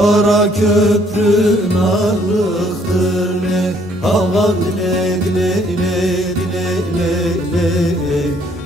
Kara köprü narlıktır ne Hava dile dile dile dile dile dile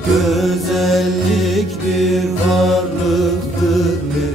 Güzellik bir varlıktır. Ne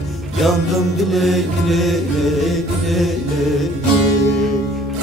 Yandım dile dile dile dile dile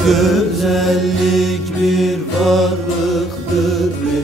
Güzellik bir varlıktır. Ne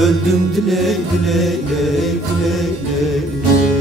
Öldüm dile dile dile dile dile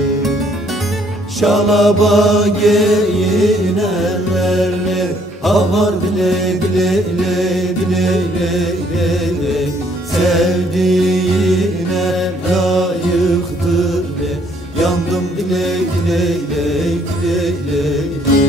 Şalaba giyinenlerle Havar dile dile dile dile dile dile Sevdiğine layıktır de Yandım dile dile dile dile dile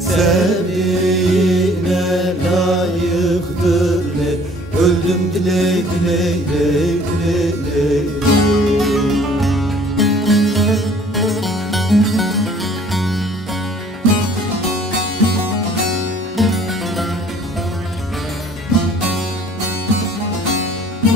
Sevdiğine layıktır de Öldüm dile dile dile dile dile Kale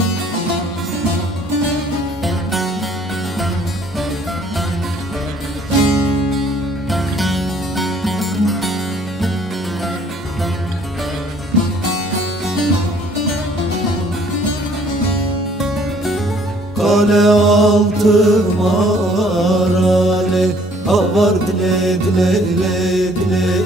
altı marale Havar dile dile dile dile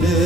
dile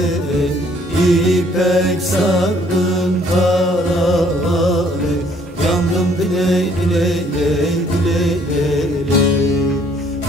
İpek sardım karale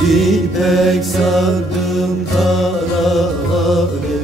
İpek sardım karale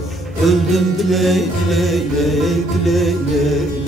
Öldüm dile dile dile dile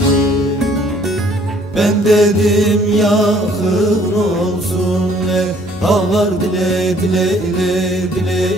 ben dedim yakın olsun ne Havar dile dile dile dile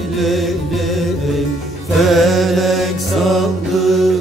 dile Felek sandı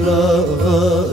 Irak'ale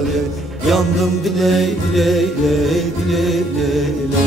Yandım dile dile dile dile dile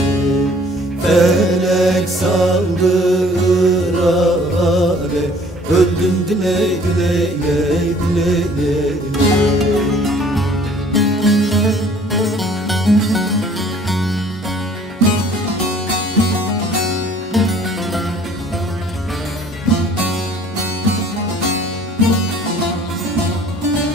Felek sandı Irak'ale Öldüm dile dile dile dile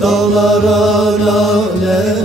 Dağlara lale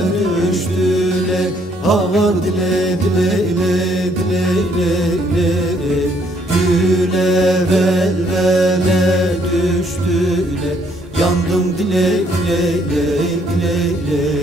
düştüle Havar dile dile dile dile dile dile Güle velvele düştüle Yandım dile dile dile dile dile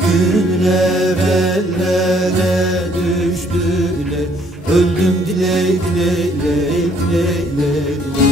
Güle velvele düştüle Öldüm dile dile dile dile dile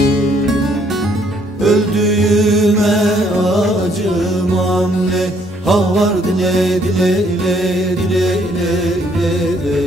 dile dile dile dile dile dile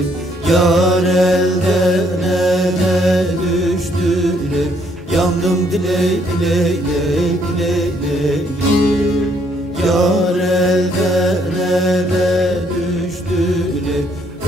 Yar elden ele düştüle Yandım dile dile dile dile dile Yar elden ele düştüle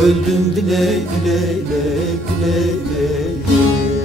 Öldüm dile dile dile dile dile